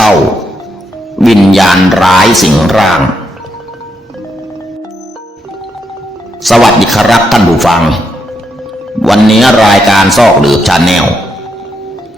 เข้า วิญญาณร้ายสิงร่าง สวัสดีครับท่านผู้ฟัง วันนี้รายการซอกหลืบชาแนล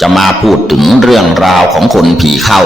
จะมาพูดถึงเรื่องราวของคนผีเข้า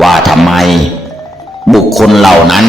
ว่าทำไม บุคคลเหล่านั้น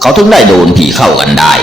เขาถึงได้โดนผีเข้ากันได้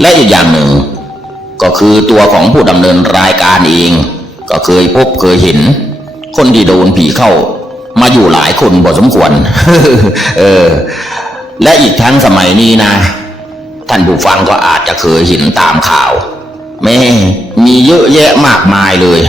และอีกอย่างหนึ่ง ก็คือตัวของผู้ดำเนินรายการเอง ก็เคยพบเคยเห็น คนที่โดนผีเข้า มาอยู่หลายคนพอสมควร เออ และอีกทั้งสมัยนี้นะ ท่านผู้ฟังก็อาจจะเคยเห็นตามข่าว แม่มีเยอะแยะมากมายเลย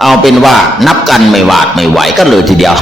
เอาเป็นว่านับกันไม่หวาดไม่ไหวกันเลยทีเดียว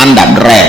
อันดับแรก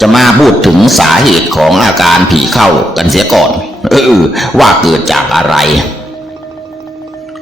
จะมาพูดถึงสาเหตุของอาการผีเข้ากันเสียก่อน เออว่าเกิดจากอะไร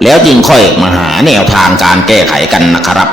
แล้วจึงค่อยมาหาแนวทางการแก้ไขกันนะครับ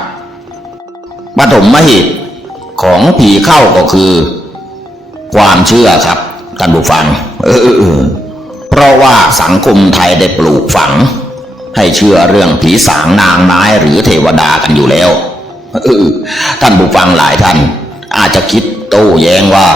ปฐมเหตุของผีเข้าก็คือ ความเชื่อครับท่านผู้ฟัง เออเพราะว่าสังคมไทยได้ปลูกฝัง ให้เชื่อเรื่องผีสางนางไม้หรือเทวดากันอยู่แล้วเออท่านผู้ฟังหลายท่าน อาจจะคิดโต้แย้งว่า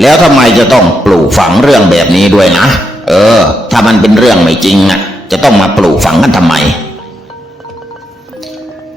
แล้วทำไมจะต้องปลูกฝังเรื่องแบบนี้ด้วยนะ เออ ถ้ามันเป็นเรื่องไม่จริงอะ จะต้องมาปลูกฝังกันทำไม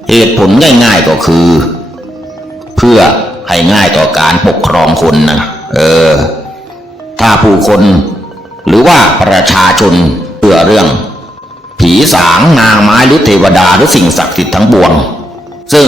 เหตุผลง่ายๆก็คือ เพื่อให้ง่ายต่อการปกครองคนนะเออ ถ้าผู้คนหรือว่าประชาชนเชื่อเรื่อง ผีสางนางไม้หรือเทวดาหรือสิ่งศักดิ์สิทธิ์ทั้งปวง ซึ่ง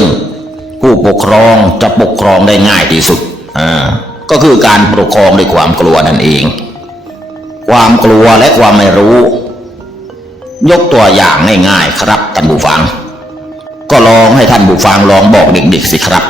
ผู้ปกครองจะปกครองได้ง่ายที่สุดอ่าก็คือการปกครองด้วยความกลัวนั่นเอง ความกลัวและความไม่รู้ ยกตัวอย่างง่ายๆครับท่านผู้ฟัง ก็ลองให้ท่านผู้ฟังลองบอกเด็กๆสิครับ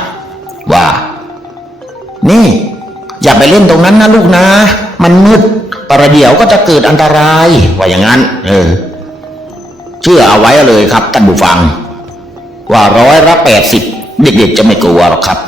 ว่า นี่ อย่าไปเล่นตรงนั้นนะลูกนะ มันมืดประเดี๋ยวก็จะเกิดอันตรายว่าอย่างนั้น เออ เชื่อเอาไว้เลยครับท่านผู้ฟัง ว่าร้อยละแปดสิบเด็กๆจะไม่กลัวหรอกครับ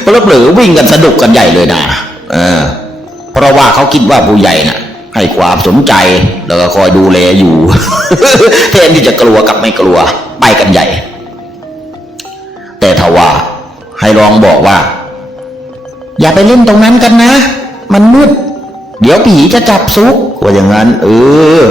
เพราะเผลอวิ่งกันสนุกกันใหญ่เลยนะเออ เพราะว่าเขาคิดว่าผู้ใหญ่น่ะ ให้ความสนใจ แล้วก็คอยดูแลอยู่แทนที่จะกลัวกับไม่กลัว ไปกันใหญ่ แต่ทว่า ให้ลองบอกว่า อย่าไปเล่นตรงนั้นกันนะ มันมืด เดี๋ยวผีจะจับซุกว่าอย่างนั้น เออ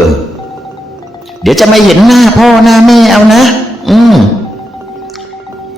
เดี๋ยวจะไม่เห็นหน้าพ่อหน้าแม่เอานะ อืม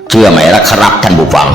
เชื่อไหมล่ะครับท่านผู้ฟัง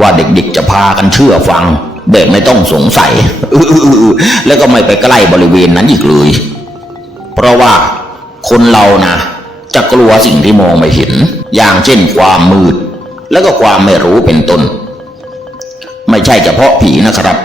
ว่าเด็กๆจะพากันเชื่อฟัง แบบไม่ต้องสงสัยแล้วก็ไม่ไปใกล้บริเวณนั้นอีกเลย เพราะว่าคนเรานะจะกลัวสิ่งที่มองไม่เห็น อย่างเช่นความมืด แล้วก็ความไม่รู้เป็นต้น ไม่ใช่เฉพาะผีนะครับ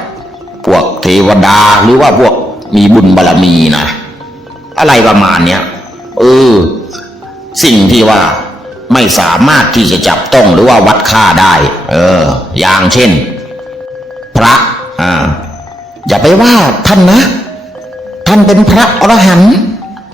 พวกเทวดาหรือว่าพวกมีบุญบารมีนะอะไรประมาณเนี้ยเออ สิ่งที่ว่าไม่สามารถที่จะจับต้องหรือว่าวัดค่าได้ เออ อย่างเช่น พระอ่าอย่าไปว่าท่านนะ ท่านเป็นพระอรหันต์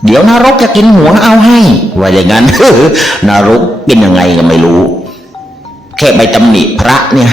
เดี๋ยวนรกจะกินหัวเอาให้ว่าอย่างนั้นนรกเป็นยังไงก็ไม่รู้ แค่ไปตำหนิพระเนี่ย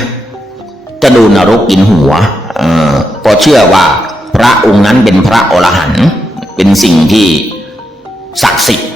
จะดนนรกกินหัวเออเพอเชื่อว่า พระองค์นั้นเป็นพระอรหันต์เป็นสิ่งที่ศักดิ์สิทธิ์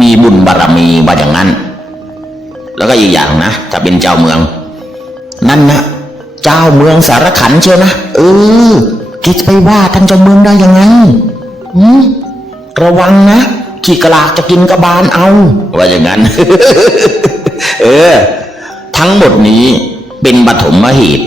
มีบุญบารรมีว่าอย่างนั้น แล้วก็อีกอย่างนะถ้าเป็นเจ้าเมือง นั่นนะ เจ้าเมืองสารขันเชียวนะเออคิดไปว่าท่านเจ้าเมืองได้ยังไงอืมระวังนะขี้กระลากจะกินกระบาลเอา ว่าอย่างนั้น เออ ทั้งหมดนี้เป็นปฐมเหตุ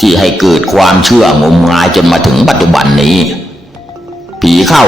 ที่ให้เกิดความเชื่องมงายจนมาถึงปัจจุบันนี้ ผีเข้า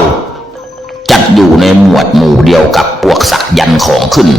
จัดอยู่ในหมวดหมู่เดียวกับพวกสักยันของขึ้น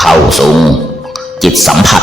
เข้าทรงจิตสัมผัส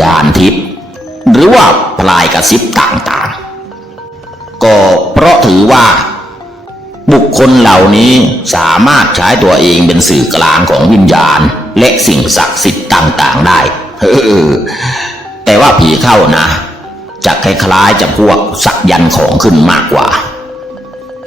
ยานทิพย์หรือว่าพลายกระซิบต่างๆ ก็เพราะถือว่า บุคคลเหล่านี้สามารถใช้ตัวเองเป็นสื่อกลางของวิญญาณ และสิ่งศักดิ์สิทธิ์ต่างๆได้แต่ว่าผีเข้านะ จะคล้ายๆจะพวกสักยันของขึ้นมากกว่า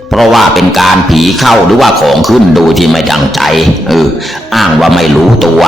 เพราะว่าเป็นการผีเข้าหรือว่าของขึ้นโดยที่ไม่ดังใจเอออ้างว่าไม่รู้ตัว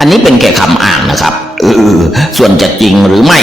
อันนี้เป็นแค่คำอ้างนะครับ ส่วนจะจริงหรือไม่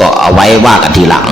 ก็เอาไว้ว่ากันทีหลัง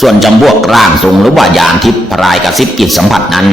ส่วนจำพวกร่างทรงหรือว่ายานทิพย์พรายกระซิบกิจสัมผัสนั้น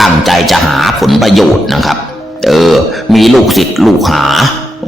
ตั้งใจจะหาผลประโยชน์นะครับ เออ มีลูกศิษย์ลูกหา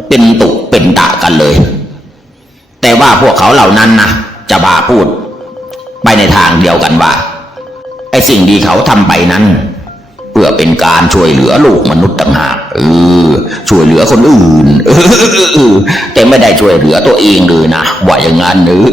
เป็นตุเป็นตะกันเลย แต่ว่าพวกเขาเหล่านั้นนะจะบาพูด ไปในทางเดียวกันว่าไอ้สิ่งที่เขาทำไปนั้น พื่อเป็นการช่วยเหลือลูกมนุษย์ต่างหากเออช่วยเหลือคนอื่นเออแต่ไม่ได้ช่วยเหลือตัวเองเลยนะว่าอย่างนั้นเออ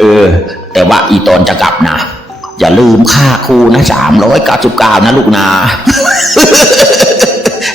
เออ แต่ว่าอีตอนจะกลับนะอย่าลืมค่าครูนะสามร้อยเก้าสิบเก้านะลูกนา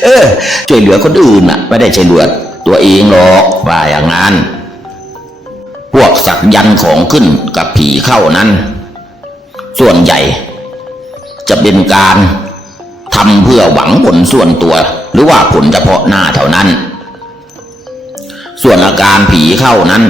เออช่วยเหลือคนอื่นน่ะ ไม่ได้ช่วยเหลือตัวเองหรอกว่าอย่างนั้น พวกสักยันต์ของขึ้นกับผีเข้านั้น ส่วนใหญ่ จะเป็นการ ทำเพื่อหวังผลส่วนตัว หรือว่าผลเฉพาะหน้าเท่านั้น ส่วนอาการผีเข้านั้น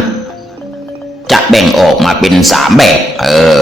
จะแบ่งออกมาเป็นสามแบบ เออ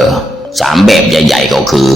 สามแบบใหญ่ ๆ ก็คือ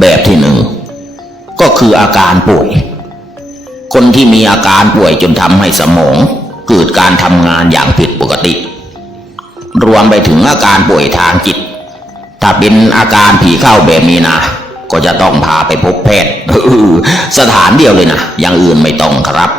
แบบที่หนึ่งก็คืออาการป่วย คนที่มีอาการป่วยจนทำให้สมอง เกิดการทำงานอย่างผิดปกติ รวมไปถึงอาการป่วยทางจิต ถ้าเป็นอาการผีเข้าแบบนี้นะ ก็จะต้องพาไปพบแพทย์สถานเดียวเลยนะอย่างอื่นไม่ต้องครับ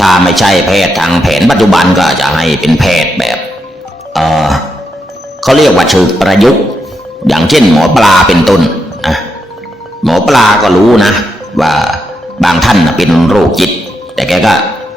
ถ้าไม่ใช่แพทย์ทางแผนปัจจุบันก็จะให้เป็นแพทย์แบบเออเขาเรียกว่าเชิงประยุกต์ อย่างเช่นหมอปลาเป็นต้นนะหมอปลาก็รู้นะ ว่าบางท่านเป็นโรคจิต แต่แกก็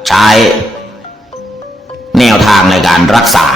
ใช้แนวทางในการรักษา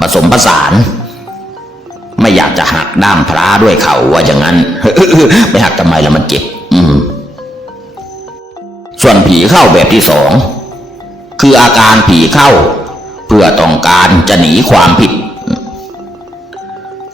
ผสมผสาน ไม่อยากจะหักด้ามพระด้วยเขาว่าอย่างนั้นไม่หักทำไมล้วมันเจ็บ อืม ส่วนผีเข้าแบบที่สองคืออาการผีเข้า เพื่อต้องการจะหนีความผิด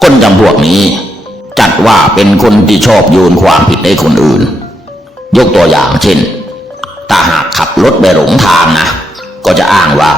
คนจำพวกนี้ จัดว่าเป็นคนที่ชอบโยนความผิดให้คนอื่น ยกตัวอย่างเช่นถ้าหากขับรถไปหลงทางนะก็จะอ้างว่า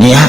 เนี่ย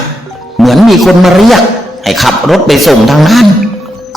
เหมือนมีคนมาเรียก ให้ขับรถไปส่งทางนั้น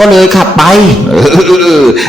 ก็เลยขับไป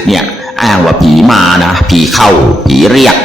เนี่ยอ้างว่าผีมานะผีเข้าผีเรียก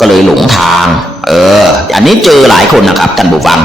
ก็เลยหลงทาง เออ อันนี้เจอหลายคนนะครับท่านผู้ฟัง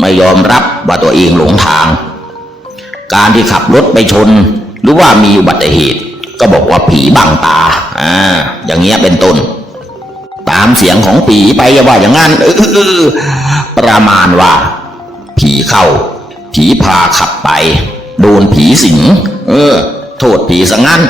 ไม่ยอมรับว่าตัวเองหลงทาง การที่ขับรถไปชน หรือว่ามีอุบัติเหตุ ก็บอกว่าผีบังตาอ่าอย่างเงี้ยเป็นต้น ตามเสียงของผีไปอย่าว่าอย่างนั้นเออประมาณว่า ผีเข้า ผีพาขับไป โดนผีสิง เออ โทษผีซะงั้น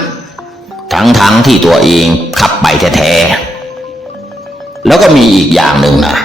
ทั้งทั้งๆที่ตัวเองขับไปแท้ๆ แล้วก็มีอีกอย่างหนึ่งนะ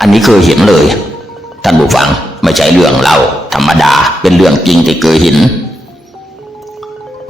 อันนี้เคยเห็นเลย ท่านผู้ฟังไม่ใช่เรื่องเล่าธรรมดา เป็นเรื่องจริงที่เคยเห็น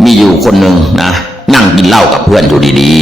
มีอยู่คนหนึ่งนะ นั่งกินเหล้ากับเพื่อนอยู่ดี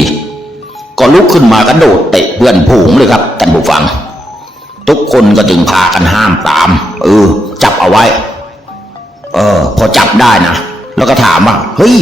ๆ ก็ลุกขึ้นมากระโดดเตะเพื่อนผูงเลยครับท่านผู้ฟัง ทุกคนก็จึงพากันห้ามปราม เออ จับเอาไว้ เออ พอจับได้นะ แล้วก็ถามว่าเฮ้ย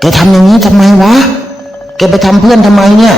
แกทำอย่างนี้ทำไมวะ แกไปทำเพื่อนทำไมเนี่ย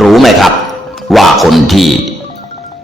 รู้ไหมครับ ว่าคนที่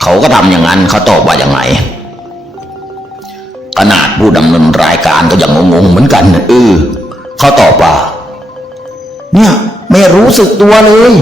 เขาก็ทำอย่างนั้นเขาตอบว่าอย่างไงขนาดผู้ดำเนินรายการก็ยังงงๆเหมือนกันเออเขาตอบว่า เนี่ย ไม่รู้สึกตัวเลย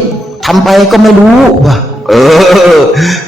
ทำไปก็ไม่รู้ว่าเออ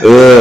เออ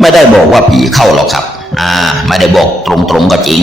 ไม่ได้บอกว่าผีเข้าหรอกครับ อ่า ไม่ได้บอกตรงๆก็จริง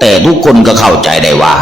แต่ทุกคนก็เข้าใจได้ว่า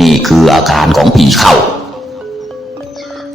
นี่คืออาการของผีเข้า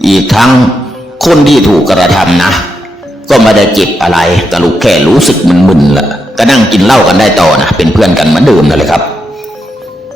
อีกทั้งคนที่ถูกกระทำนะ ก็ไม่ได้เจ็บอะไรกระลุกแค่รู้สึกมึนๆละก็นั่งกินเหล้ากันได้ต่อนะเป็นเพื่อนกันเหมือนเดิมนั่นเลยครับ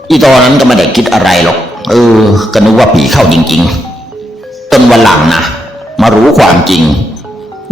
อีตอนนั้นก็ไม่ได้คิดอะไรหรอก เออ ก็นึกว่าผีเข้าจริง ๆจนวันหลังนะมารู้ความจริง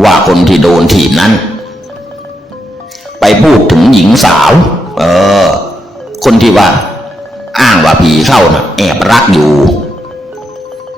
ว่าคนที่โดนถีบนั้น ไปพูดถึงหญิงสาว เออ คนที่ว่า อ้างว่าผีเข้านะแอบรักอยู่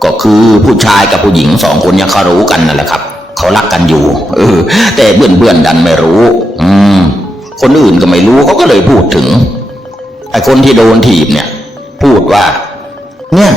ก็คือผู้ชายกับผู้หญิงสองคนยังเขารู้กันนั่นแหละครับเขารักกันอยู่ เออ แต่เพื่อนๆดันไม่รู้ อืม คนอื่นก็ไม่รู้เขาก็เลยพูดถึงไอ้คนที่โดนถีบเนี่ย พูดว่า เนี่ย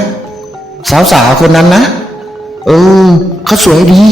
สาวๆคนนั้นนะเออเขาสวยดี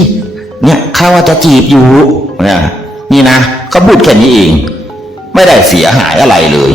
เนี่ยเขาว่าจะจีบอยู่เนี่ย นี่นะเขาพูดแค่นี้เอง ไม่ได้เสียหายอะไรเลย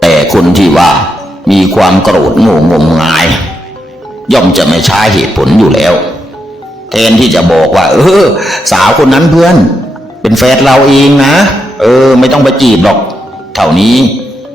แต่คนที่ว่ามีความโกรธโง่งมงาย ย่อมจะไม่ใช้เหตุผลอยู่แล้วแทนที่จะบอกว่า เออ สาวคนนั้นเพื่อน เป็นแฟนเราเองนะ เออ ไม่ต้องไปจีบหรอก เท่านี้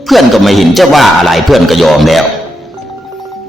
เพื่อนก็ไม่เห็นจะว่าอะไรเพื่อนก็ยอมแล้ว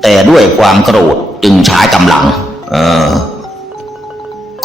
แต่ด้วยความโกรธจึงใช้กำลัง เออ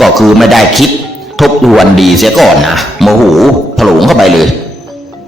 ก็คือไม่ได้คิด ทบทวนดีเสียก่อนนะโมโหผลงเข้าไปเลย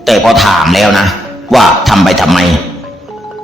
แต่พอถามแล้วนะ ว่าทำไปทำไม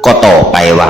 ก็ตอบไปว่า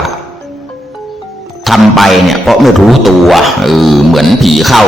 ทำไปเนี่ย เพราะไม่รู้ตัวเออเหมือนผีเข้า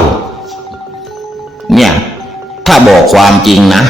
เนี่ย ถ้าบอกความจริงนะ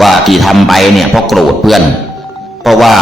ว่าที่ทำไปเนี่ยเพราะโกรธเพื่อน เพราะว่า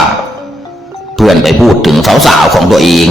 เพื่อนไปพูดถึงสาวๆของตัวเอง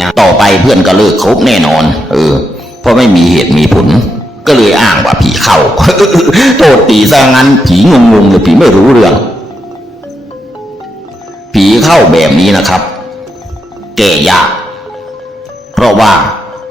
นะต่อไปเพื่อนก็เลิกคบแน่นอน เออ เพราะไม่มีเหตุมีผล ก็เลยอ้างว่าผีเข้าโทษตีซะงั้น ผีงงๆเลยผีไม่รู้เรื่อง ผีเข้าแบบนี้นะครับ แก้ยาก เพราะว่า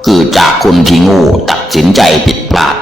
เกิดจากคนที่โง่ตัดสินใจผิดพลาด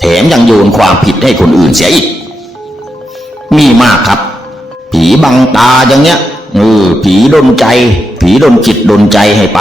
แถมยังโยนความผิดให้คนอื่นเสียอีก มีมากครับ ผีบังตาอย่างเนี้ยเออผีดนใจ ผีดนจิตดนใจให้ไป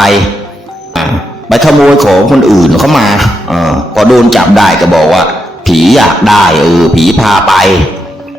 ไปขโมยของคนอื่นเข้ามาเออพอโดนจับได้ก็บอกว่า ผีอยากได้เออผีพาไป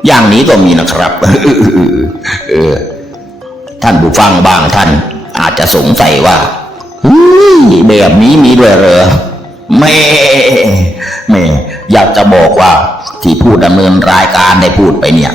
อย่างนี้ก็มีนะครับเออท่านผู้ฟังบางท่าน อาจจะสงสัยว่าเฮ้ยแบบนี้มีด้วยเหรอแม่แม่อยากจะบอกว่าที่ผู้ดำเนินรายการได้พูดไปเนี่ย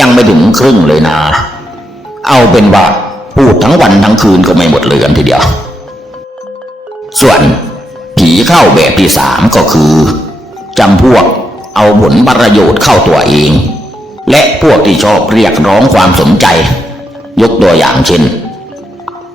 ยังไม่ถึงครึ่งเลยนะ เอาเป็นว่าพูดทั้งวันทั้งคืนก็ไม่หมดเลยกันทีเดียว ส่วนผีเข้าแบบที่สามก็คือจำพวกเอาผลประโยชน์เข้าตัวเอง และพวกที่ชอบเรียกร้องความสนใจ ยกตัวอย่างเช่น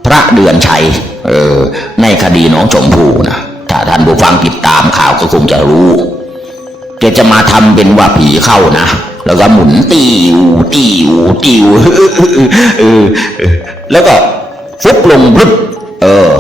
พระเดือนชัยเออในคดีน้องชมพู่นะถ้าท่านผู้ฟังติดตามข่าวก็คงจะรู้แกจะมาทำเป็นว่าผีเข้านะ แล้วก็หมุนติวติวติวเออแล้วก็ฟุบลงพรึบเออ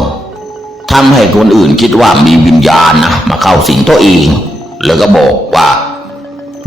ทำให้คนอื่นคิดว่ามีวิญญาณนะมาเข้าสิงตัวเอง แล้วก็บอกว่า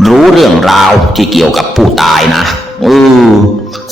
รู้เรื่องราวที่เกี่ยวกับผู้ตายนะเออ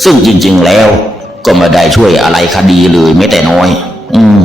ซึ่งจริง ๆแล้ว ก็ไม่ได้ช่วยอะไรคดีเลยแม้แต่น้อย อืม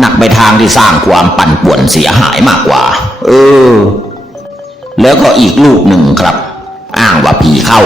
หนักไปทางที่สร้างความปั่นป่วนเสียหายมากกว่า เออ แล้วก็อีกลูกหนึ่งครับ อ้างว่าผีเข้า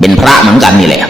เป็นพระเหมือนกันนี่แหละ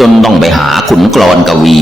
จนต้องไปหาขุนกรอนกวี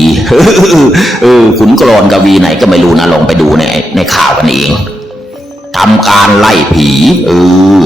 เออขุนกรอนกวีไหนก็ไม่รู้นะลองไปดูในในข่าวกันเองทำการไล่ผีเออ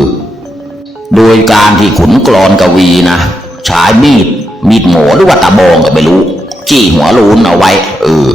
โดยการที่ขุนกรอนกวีนะใช้มีดมีดหมอหรือว่าตะบองก็ไม่รู้ จี้หัวลูนเอาไว้ เออ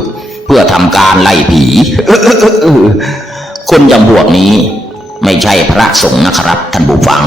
เพื่อทำการไล่ผีคนจำพวกนี้ไม่ใช่พระสงฆ์นะครับ ท่านผู้ฟัง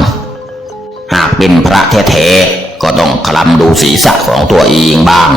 หากเป็นพระแท้ๆ ก็ต้องคลำดูศีรษะของตัวเองบ้าง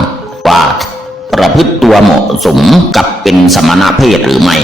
ว่าประพฤติตัวเหมาะสมกับเป็นสมณะเพศหรือไม่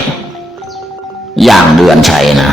อย่างเดือนชัยนะ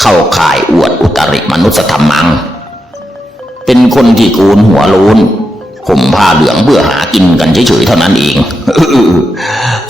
เข้าข่ายอวดอุตริมนุสธรรมัง เป็นคนที่โกนหัวโลนห่มผ้าเหลืองเพื่อหากินกันเฉยๆเท่านั้นเอง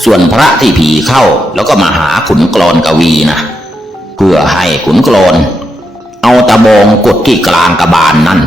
ส่วนพระที่ผีเข้าแล้วก็มาหาขุนกรอนกวีนะ เพื่อให้ขุนกรอนเอาตะบองกดที่กลางกระบาลนนั่น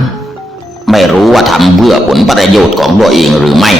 ไม่รู้ว่าทำเพื่อผลประโยชน์ของตัวเองหรือไม่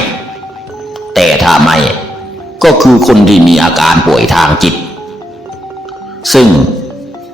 แต่ถ้าไม่ก็คือคนที่มีอาการป่วยทางจิต ซึ่ง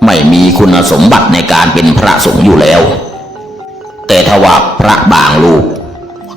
ไม่มีคุณสมบัติในการเป็นพระสงฆ์อยู่แล้ว แต่ถ้าว่าพระบางรูป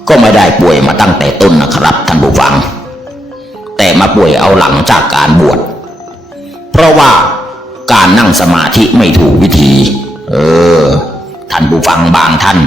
ก็ไม่ได้ป่วยมาตั้งแต่ต้นนะครับท่านผู้ฟัง แต่มาป่วยเอาหลังจากการบวช เพราะว่าการนั่งสมาธิไม่ถูกวิธี เออ ท่านผู้ฟังบางท่าน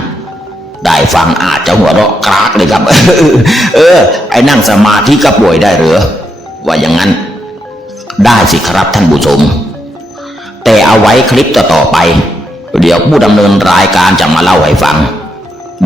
ได้ฟังอาจจะหัวเราะกรากเลยครับ เออ ไอ้นั่งสมาธิก็ป่วยได้หรือ ว่าอย่างนั้น ได้สิครับท่านผู้ชม แต่เอาไว้คลิปต่อๆไป เดี๋ยวผู้ดำเนินรายการจะมาเล่าให้ฟัง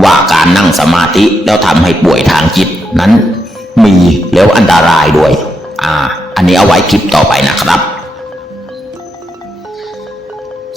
ว่าการนั่งสมาธิแล้วทำให้ป่วยทางจิตนั้น มีแล้วอันตรายด้วย อ่า อันนี้เอาไว้คลิปต่อไปนะครับ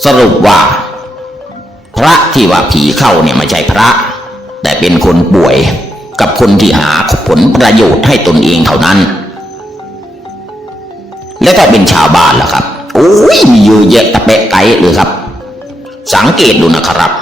สรุปว่า พระที่ว่าผีเข้าเนี่ยไม่ใช่พระ แต่เป็นคนป่วยกับคนที่หาผลประโยชน์ให้ตนเองเท่านั้น แล้วถ้าเป็นชาวบ้านล่ะครับโอ้ยมีเยอะแยะตะเปะไกเลยครับ สังเกตดูนะครับ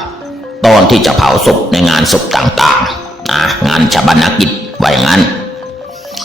ตอนที่จะเผาศพในงานศพต่างๆนะงานชาบานกิจว่าอย่างนั้น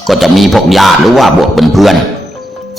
ก็จะมีพวกญาติหรือว่าบวกเป็นเพื่อน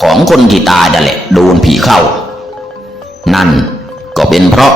ของคนที่ตายนั่นแหละโดนผีเข้า นั่นก็เป็นเพราะ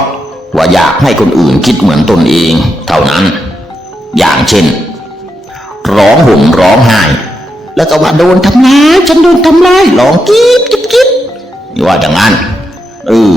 ว่าอยากให้คนอื่นคิดเหมือนตนเอง เท่านั้น อย่างเช่น ร้องห่มร้องไห้แล้วก็ว่าโดนทำร้ายฉันโดนทำร้ายร้องกรี๊ดกรี๊ดกรี๊ดนี่ว่าอย่างนั้นเออ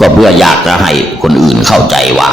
ก็เพื่ออยากจะให้คนอื่นเข้าใจว่า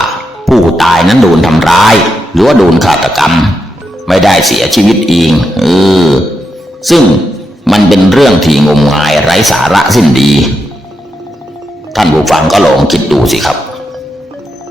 ผู้ตายนั้นโดนทำร้าย หรือว่าโดนฆาตกรรม ไม่ได้เสียชีวิตเองเออซึ่งมันเป็นเรื่องที่งมงายไร้สาระสิ้นดี ท่านผู้ฟังก็ลองคิดดูสิครับ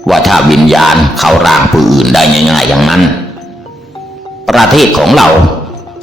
ว่าถ้าวิญญาณเขาร่างผู้อื่นได้ง่ายๆอย่างนั้น ประเทศของเรา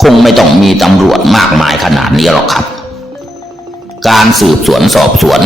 คงไม่ต้องมีตำรวจมากมายขนาดนี้หรอกครับ การสืบสวนสอบสวน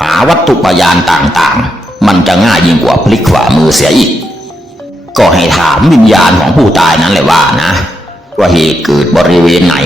หาวัตถุพยานต่างๆ มันจะง่ายยิ่งกว่าพลิกขวามือเสียอีก ก็ให้ถามวิญญาณของผู้ตายนั้นเลยว่านะ ว่าเหตุเกิดบริเวณไหน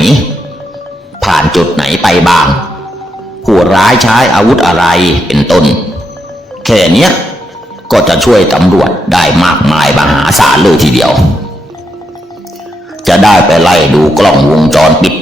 ผ่านจุดไหนไปบ้าง ผู้ร้ายใช้อาวุธอะไรเป็นต้น แค่เนี้ย ก็จะช่วยตำรวจได้มากมายมหาศาลเลยทีเดียว จะได้ไปไล่ดูกล้องวงจรปิด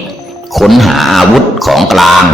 ค้นหาอาวุธของกลาง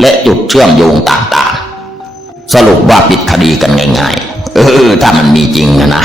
และจุดเชื่อมโยงต่างๆ สรุปว่าปิดคดีกันง่ายๆ เออ ถ้ามันมีจริงนะนะ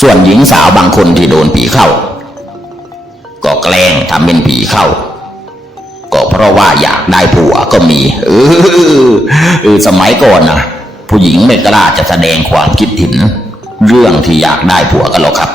ส่วนหญิงสาวบางคนที่โดนผีเข้า ก็แกล้งทำเป็นผีเข้า ก็เพราะว่าอยากได้ผัวก็มี เออเออสมัยก่อนนะ ผู้หญิงไม่กล้าจะแสดงความคิดเห็นเรื่องที่อยากได้ผัวกันหรอกครับ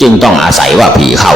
จึงต้องอาศัยว่าผีเข้า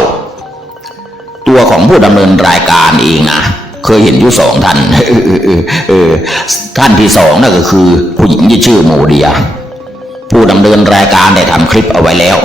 ตัวของผู้ดำเนินรายการเองนะเคยเห็นอยู่สองท่านเออท่านที่สองนั่นก็คือ ผู้หญิงที่ชื่อโมเดีย ผู้ดำเนินรายการได้ทำคลิปเอาไว้แล้ว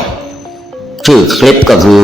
ชื่อคลิปก็คือ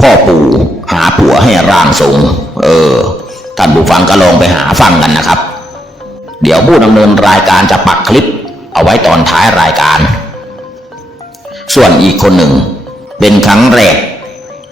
พ่อปู่หาผัวให้ร่างทรงเออท่านผู้ฟังก็ลองไปหาฟังกันนะครับ เดี๋ยวผู้ดำเนินรายการจะปักคลิปเอาไว้ตอนท้ายรายการ ส่วนอีกคนหนึ่ง เป็นครั้งแรก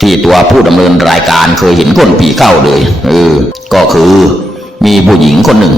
ที่ตัวผู้ดำเนินรายการเคยเห็นคนผีเข้าเลยเออก็คือมีผู้หญิงคนหนึ่ง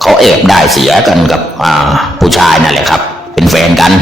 เขาแอบได้เสียกันกับผู้ชายนั่นแหละครับ เป็นแฟนกัน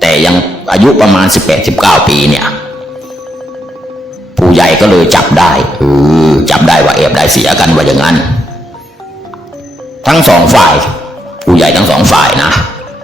แต่ยังอายุประมาณ 18-19 ปีเนี่ย ผู้ใหญ่ก็เลยจับได้เออจับได้ว่าแอบได้เสียกันว่าอย่างนั้น ทั้งสองฝ่ายผู้ใหญ่ทั้งสองฝ่ายนะ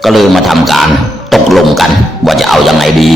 ก็เลยมาทำการตกลงกัน ว่าจะเอายังไงดี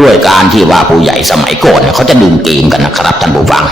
ด้วยการที่ว่าผู้ใหญ่สมัยก่อนเขาจะดึงเกมกันนะครับท่านผู้ฟัง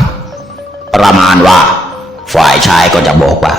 ประมาณว่าฝ่ายชายก็จะบอกว่า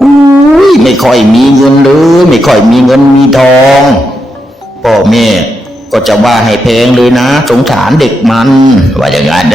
อุ้ยไม่ค่อยมีเงินเลยไม่ค่อยมีเงินมีทองพ่อแม่ก็จะว่าให้แพงเลยนะ สงสารเด็กมัน ว่าอย่างนั้น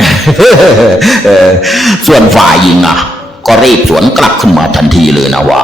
ส่วนฝ่ายหญิงอะ ก็รีบสวนกลับขึ้นมาทันทีเลยนะว่า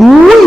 อุ้ย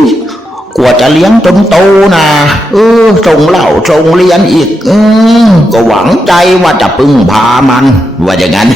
กว่าจะเลี้ยงจนโตนะเออส่งเหล่าส่งเรียนอีก อืมก็หวังใจว่าจะพึ่งพามัน ว่าอย่างนั้น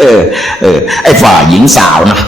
เออ เออ ไอ้ฝ่ายหญิงสาวนะ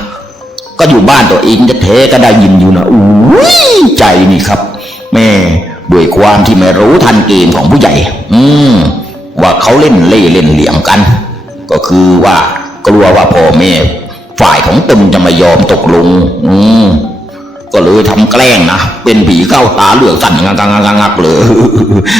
ก็อยู่บ้านตัวเองจะเทก็ได้ยินอยู่นะอุ้ยใจนี่ครับ แม่ด้วยความที่ไม่รู้ทันเกมของผู้ใหญ่ อืมว่าเขาเล่นเล่เล่นเหลี่ยมกัน ก็คือว่ากลัวว่าพ่อแม่ฝ่ายของตนจะไม่ยอมตกลง อืมก็เลยทำแกล้งนะ เป็นผีเข้าตาเหลือกสั่นงักงักงักงักเลย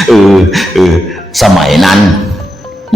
เออเออสมัยนั้น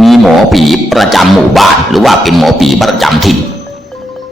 มีหมอผีประจำหมู่บ้าน หรือว่าเป็นหมอผีประจำถิ่น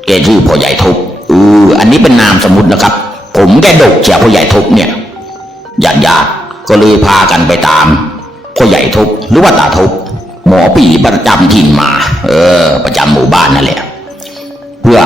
แกชื่อพ่อใหญ่ทบเอออันนี้เป็นนามสมมตินะครับ ผมแกดกเชียพ่อใหญ่ทบเนี่ยญาติญาติๆก็เลยพากันไปตามพ่อใหญ่ทบหรือว่าตาทบ หมอผีประจำถิ่นมา เออ ประจำหมู่บ้านนั่นแหละ เพื่อ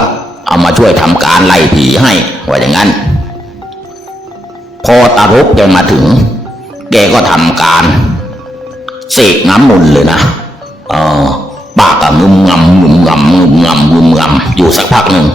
เอามาช่วยทำการไล่ผีให้ว่าอย่างนั้น พอตาทบแกมาถึง แกก็ทำการ เสกน้ำมนต์เลยนะเออปากก็งึมงำงึมงำงึมงำงึมงำอยู่สักพักหนึ่ง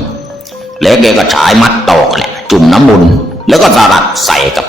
แล้วแกก็ฉายมัดตอกแหละ จุ่มน้ำมนต์แล้วก็สลัดใส่กับ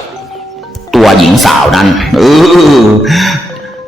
ตัวหญิงสาวนั้นเออ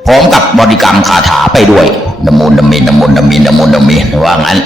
พร้อมกับบริกรรมคาถาไปด้วยน้ำมนต์น้ำเมนน้ำมนต์น้ำเมนน้ำมนต์น้ำเมนว่างั้น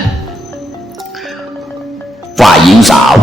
ฝ่ายหญิงสาว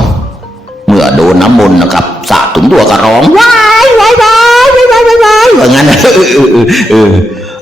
เมื่อโดนน้ำมนต์นะครับสาดถึงตัวก็ร้องว้ายว้ายว้ายว้ายว้ายว้ายว้ายว่างั้นเออเออเออเออ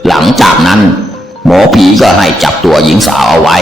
หลังจากนั้น หมอผีก็ให้จับตัวหญิงสาวเอาไว้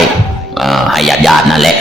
อ่าให้ญาติญาติๆนั่นแหละ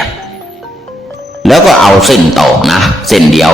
แล้วก็เอาเส้นตอกนะ เส้นเดียว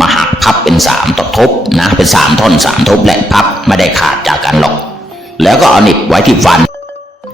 มาหักพับเป็นสามตบทบนะ เป็นสามท่อนสามทบและพับไม่ได้ขาดจากกันหรอก แล้วก็เอาหนิบไว้ที่ฟัน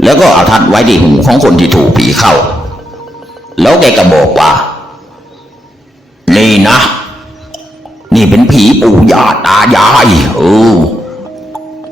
แล้วก็เอาทัดไว้ที่หูของคนที่ถูกผีเข้า แล้วแกก็บอกว่า นี่นะ นี่เป็นผีปู่ย่าตายายเออ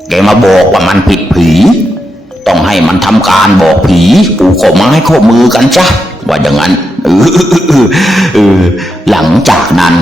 แกมาบอกว่ามันผิดผี ต้องให้มันทำการบอกผีปู่ขอมาให้ข้อมือกันจ้ะว่าอย่างนั้นเออเออหลังจากนั้น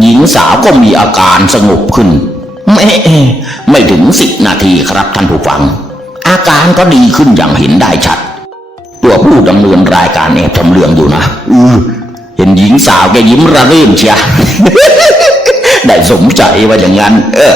หญิงสาวก็มีอาการสงบขึ้น ไม่ไม่ถึงสิบนาทีครับท่านผู้ฟัง อาการก็ดีขึ้นอย่างเห็นได้ชัด ตัวผู้ดำเนินรายการแอบทำเรื่องอยู่นะเออเห็นหญิงสาวแกยิ้มระรื่นเชียได้สมใจว่าอย่างนั้น เออ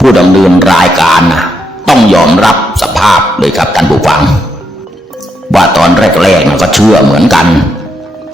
ผู้ดำเนินรายการนะต้องยอมรับสภาพเลยครับท่านผู้ฟัง ว่าตอนแรกๆนะก็เชื่อเหมือนกัน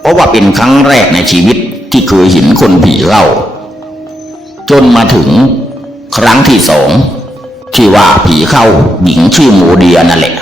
เพราะว่าเป็นครั้งแรกในชีวิตที่เคยเห็นคนผีเข้า จนมาถึงครั้งที่สองที่ว่าผีเข้าหญิงชื่อโมเดียนั่นแหละ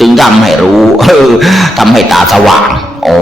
จึงทำให้รู้เออทำให้ตาสว่างอ๋อ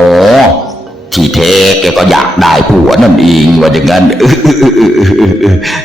ที่เทแกก็อยากได้ผัวนั่นเองว่าอย่างนั้น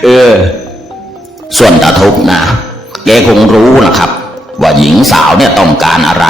เออ ส่วนตาทุกนะแกคงรู้นะครับ ว่าหญิงสาวเนี่ยต้องการอะไร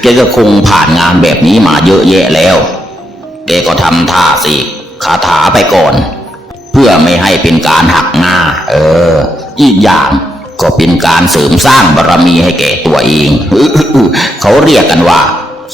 แกก็คงผ่านงานแบบนี้มาเยอะแยะแล้วแกก็ทำท่าสิคาถาไปก่อน เพื่อไม่ให้เป็นการหักหน้า เออ อีกอย่างก็เป็นการเสริมสร้างบารมีให้แก่ตัวเอง เขาเรียกกันว่า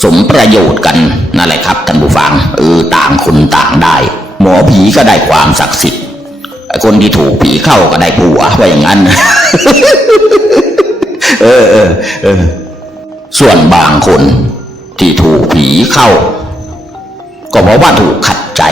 สมประโยชน์กันนั่นแหละครับท่านผู้ฟังเออต่างคนต่างได้ หมอผีก็ได้ความศักดิ์สิทธิ์คนที่ถูกผีเข้าก็ได้ผัวว่าอย่างนั้น เออเออเออส่วนบางคนที่ถูกผีเข้า ก็เพราะว่าถูกขัดใจ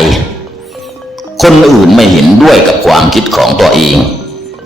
คนอื่นไม่เห็นด้วยกับความคิดของตัวเอง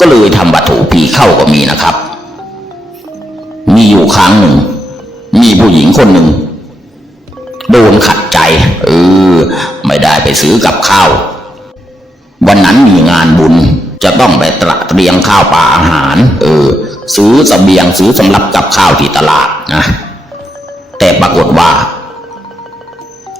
ก็เลยทำวัตถุผีเข้าก็มีนะครับ มีอยู่ครั้งหนึ่ง มีผู้หญิงคนหนึ่ง โดนขัดใจ เออ ไม่ได้ไปซื้อกับข้าว วันนั้นมีงานบุญจะต้องไปตระเตรียมข้าวปลาอาหาร เออ ซื้อสเสบียงซื้อสำหรับกับข้าวที่ตลาดนะแต่ปรากฏว่า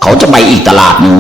เขาจะไปอีกตลาดหนึ่ง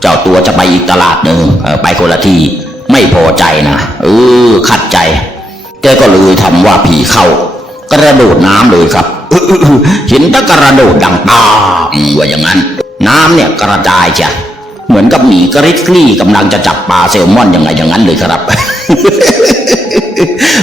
เจ้าตัวจะไปอีกตลาดหนึ่งไปคนละที่ไม่พอใจนะเออขัดใจ แกก็เลยทำว่าผีเข้ากระโดดน้ำเลยครับเห็นตะกระโดดดังตาว่าอย่างนั้น น้ำเนี่ยกระจายจ้ะเหมือนกับหมีกระริดกรี้กำลังจะจับปลาแซลมอนอยังไงอย่างนั้นเลยครับ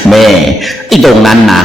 แม่ที่ตรงนั้นนะ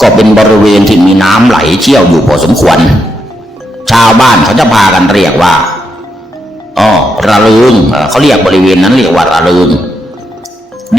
ก็เป็นบริเวณที่มีน้ำไหลเชี่ยวอยู่พอสมควร ชาวบ้านเขาจะพากันเรียกว่า อ๋อระลึงเขาเรียกบริเวณนั้นเรียกว่าระลึง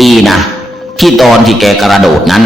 ดีนะที่ตอนที่แกกระโดดนั้น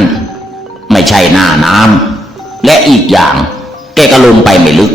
ไม่ใช่หน้าน้ำและอีกอย่าง แกก็ลงไปไม่ลึก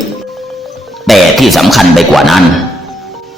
แต่ที่สำคัญไปกว่านั้น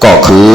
ก็คือ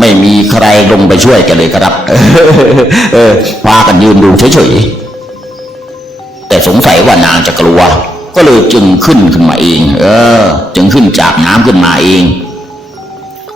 ไม่มีใครลงไปช่วยแกเลยครับเออพากันยืนดูเฉยๆแต่สงสัยว่านางจะกลัว ก็เลยจึงขึ้นขึ้นมาเอง เออ จึงขึ้นจากน้ำขึ้นมาเอง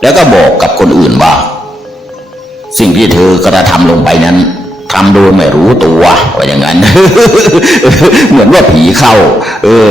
แล้วก็บอกกับคนอื่นว่า สิ่งที่เธอกระทำลงไปนั้นทำโดยไม่รู้ตัวว่าอย่างนั้น เหมือนว่าผีเข้า เออ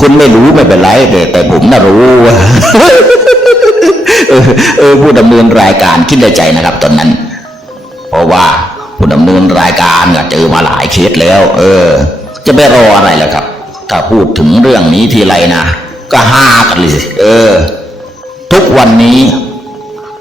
คุณไม่รู้ไม่เป็นไรแต่แต่ผมน่ะรู้เออเออผู้ดำเนินรายการคิดในใจนะครับ ตอนนั้น เพราะว่าผู้ดำเนินรายการก็เจอมาหลายเคสแล้ว เออ จะไปรออะไรล่ะครับ ถ้าพูดถึงเรื่องนี้ทีไรนะก็ห้ากันเลยเออ ทุกวันนี้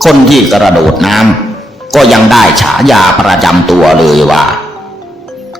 คนที่กระโดดน้ำก็ยังได้ฉายาประจำตัวเลยว่า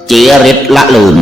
เจริดละลืม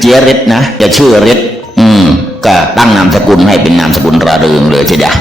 เจริดนะจะชื่อริดอืม ก็ตั้งนามสกุลให้เป็นนามสกุลระเริงเลยทีเดียว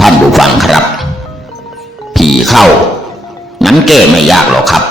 ท่านผู้ฟังครับ ผีเข้า นั้นแก้ไม่ยากหรอกครับ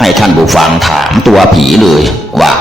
ให้ท่านผู้ฟังถามตัวผีเลยว่า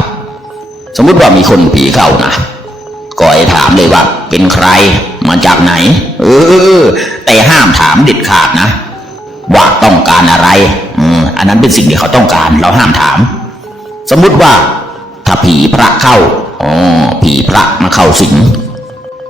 สมมติว่ามีคนผีเข้านะ ก็ให้ถามเลยว่า เป็นใคร มาจากไหน เออ แต่ห้ามถามเด็ดขาดนะ ว่าต้องการอะไรอืมอันนั้นเป็นสิ่งที่เขาต้องการ เราห้ามถาม สมมุติว่า ถ้าผีพระเข้าอ๋อผีพระมาเข้าสิง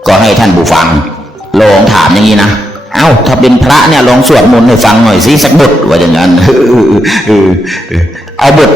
ก็ให้ท่านผู้ฟังลองถามอย่างนี้นะเอ้า ถ้าเป็นพระเนี่ยลองสวดมนต์ให้ฟังหน่อยสิสักบทว่าอย่างนั้นเอาบท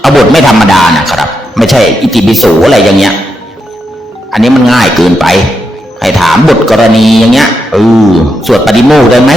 เอาบทไม่ธรรมดานะครับ ไม่ใช่อิติปิโสอะไรอย่างเงี้ย อันนี้มันง่ายเกินไป ให้ถามบทกรณีอย่างเงี้ยเออสวดปฏิโมกข์ได้ไหม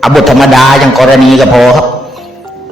เอาบทธรรมดาอย่างกรณีก็พอครับ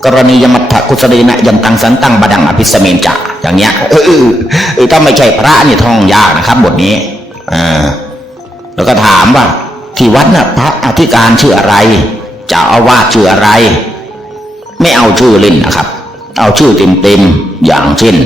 กรณียมัตถกุสลีนะยังตังสันตังบดังอภิสเมนจะอย่างเงี้ยเออเออถ้าไม่ใช่พระนี่ท่องยากนะครับ บทนี้อ่าแล้วก็ถามว่า ที่วัดน่ะพระอธิการชื่ออะไรเจ้าอาวาสชื่ออะไร ไม่เอาชื่อเล่นนะครับ เอาชื่อเต็มๆอย่างเช่น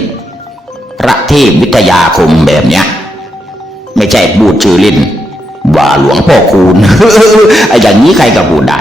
พระเทพวิทยาคมแบบเนี้ย ไม่ใช่พูดชื่อล่นว่าหลวงพ่อคูณไอ้อย่างนี้ใครก็พูดได้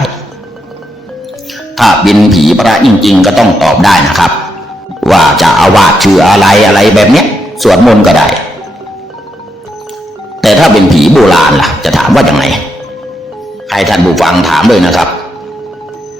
ถ้าเป็นผีพระจริงๆ ก็ต้องตอบได้นะครับ ว่าจะอาวาสชื่ออะไรอะไรแบบเนี้ยสวดมนต์ก็ได้ แต่ถ้าเป็นผีโบราณล่ะ จะถามว่าอยังไงให้ท่านผู้ฟังถามเลยนะครับ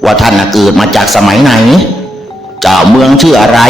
ว่าท่านเกิดมาจากสมัยไหนเจ้าเมืองชื่ออะไร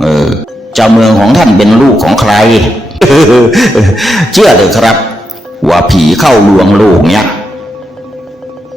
เออ เจ้าเมืองของท่านเป็นลูกของใคร เชื่อเลยครับ ว่าผีเข้าลวงโลกเนี้ย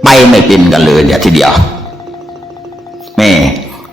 ไปไม่เป็นกันเลยเดี๋ยวทีเดียวแม่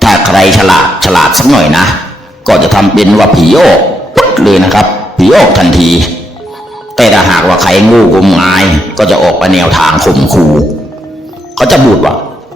ถ้าใครฉลาดฉลาดสักหน่อยนะ ก็จะทำเป็นว่าผีโอกปึ๊ดเลยนะครับ ผีโอกทันที แต่ถ้าหากว่าใครงูกมงาย ก็จะออกไปแนวทางข่มขู่เขาจะบูดว่า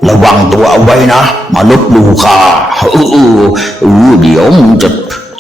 ระวังตัวเอาไว้นะมาลบหลูข้าเออเออเดี๋ยวมึงจะ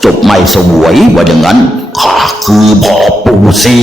จบไม่สวยว่าอย่างนั้นข้าคือพ่อปู่เสื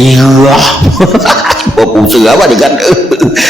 อพ่อปู่เสือว่าอย่างนั้น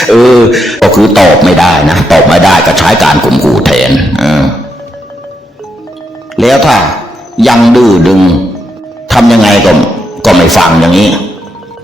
เออ ก็คือตอบไม่ได้นะตอบไม่ได้ก็ใช้การข่มขู่แทนออแล้วถ้ายังดื้อดึงทำยังไงก็ก็ไม่ฟังอย่างนี้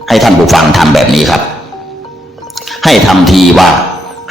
ให้ท่านผู้ฟังทำแบบนี้ครับ ให้ทำทีว่า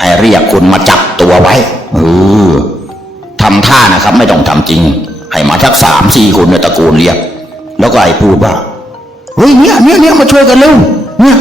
ให้เรียกคนมาจับตัวไว้เออทำท่านะครับ ไม่ต้องทำจริง ให้มาทักสามสี่คนเนี่ยตะโกนเรียก แล้วก็ไอ้พูดว่าเฮ้ยเนี่ยเนี่ยเนี่ยมาช่วยกันเร็วเนี่ย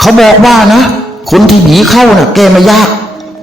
เขาบอกว่านะ คนที่ผีเข้าน่ะแกไม่ยาก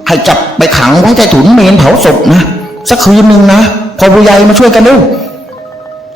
ให้จับไปขังไว้ใต้ถุนเมนเผาศพนะสักคืนหนึ่งนะพอผู้ใหญ่มาช่วยกันเร็ว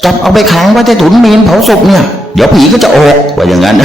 จับเอาไปขังไว้ใต้ถุนเมนเผาศพเนี่ย เดี๋ยวผีก็จะออกว่าอย่างนั้น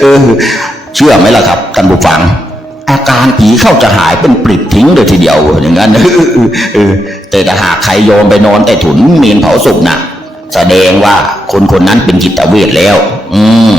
เออเชื่อไหมล่ะครับท่านผู้ฟัง อาการผีเข้าจะหายเป็นปลิดทิ้งเลยทีเดียวอย่างนั้นเออแต่ถ้าหากใครโยมไปนอนใต้ถุนเมนเผาศพน่ะ แสดงว่าคนคนนั้นเป็นจิตเวทแล้ว อืม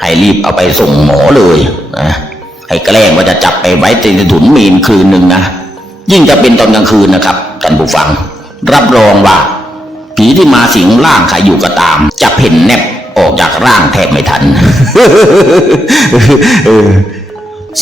ให้รีบเอาไปส่งหมอเลยนะให้แกล้งว่าจะจับไปไว้ใต้ถุนเมนคืนหนึ่งนะยิ่งจะเป็นตอนกลางคืนนะครับท่านผู้ฟัง รับรองว่า ผีที่มาสิงร่างใครอยู่ก็ตาม จะเพ่นแนบออกจากร่างแทบไม่ทัน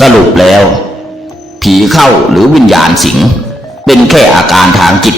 สรุปแล้ว ผีเข้าหรือวิญญาณสิง เป็นแค่อาการทางจิต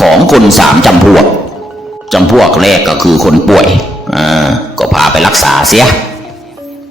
ของคนสามจำพวกจำพวกแรกก็คือคนป่วยอ่าก็พาไปรักษาเสีย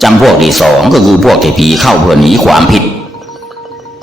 จำพวกที่สองก็คือพวกที่ผีเข้าเพื่อหนีความผิด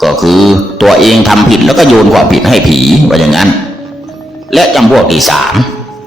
ก็คือตัวเองทำผิดแล้วก็โยนความผิดให้ผีว่าอย่างนั้น และจำพวกที่สาม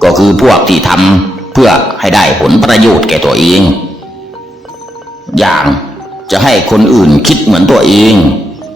ก็คือพวกที่ทำเพื่อให้ได้ผลประโยชน์แก่ตัวเอง อย่าง จะให้คนอื่นคิดเหมือนตัวเอง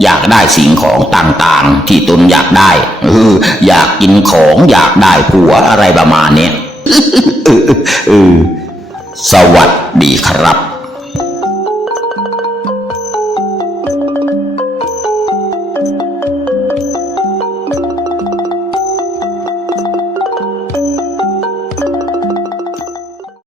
อยากได้สิ่งของต่างๆ ที่ตนอยากได้อออยากกินของอยากได้ผัวอะไรประมาณนี้สวัสดีครับ